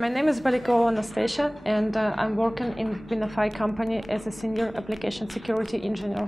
My name is Polyakova Anastasia and uh, I'm working in Pinafy company as a senior application security engineer.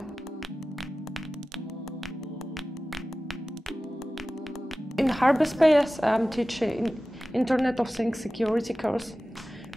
In Harbour I'm teaching Internet of Things security course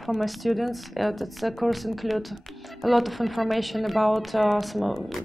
for my students. Uh, the course includes a lot of information about uh,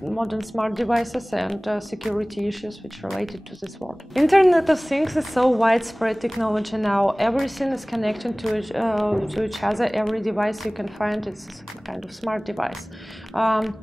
modern smart devices and uh, security issues which related to this world. Internet of Things is so widespread technology now. Everything is connected to each, uh, to each other. Every device you can find is kind of smart device. Um,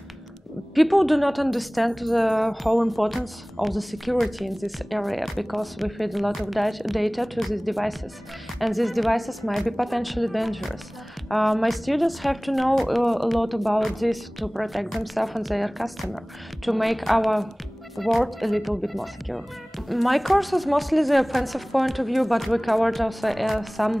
people do not understand the whole importance of the security in this area because we feed a lot of data to these devices and these devices might be potentially dangerous. Uh, my students have to know uh, a lot about this to protect themselves and their customer, to make our world a little bit more secure. My course was mostly the offensive point of view, but we covered also uh, some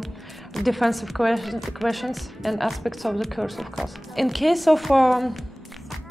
defensive questions and aspects of the course, of course. In case of um,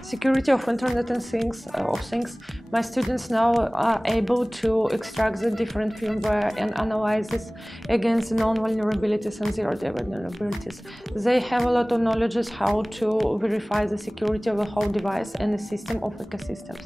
security of Internet and things uh, of things, my students now are able to extract the different firmware and analyze against known vulnerabilities and zero-day vulnerabilities. They have a lot of knowledge how to verify the security of a whole device and a system of ecosystems.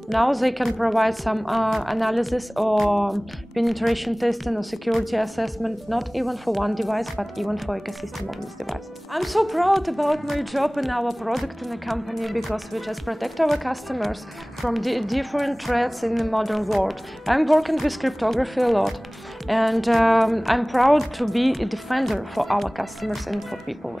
Now they can provide some uh, analysis or penetration testing or security assessment, not even for one device, but even for ecosystem of these devices. I'm so proud about my job and our product in the company because we has protect our customers from different threats in the modern world. I'm working with cryptography a lot and um, I'm proud to be a defender for our customers and for people.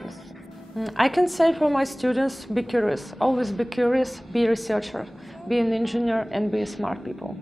Mm, I can say for my students, be curious, always be curious, be a researcher, be an engineer and be a smart people.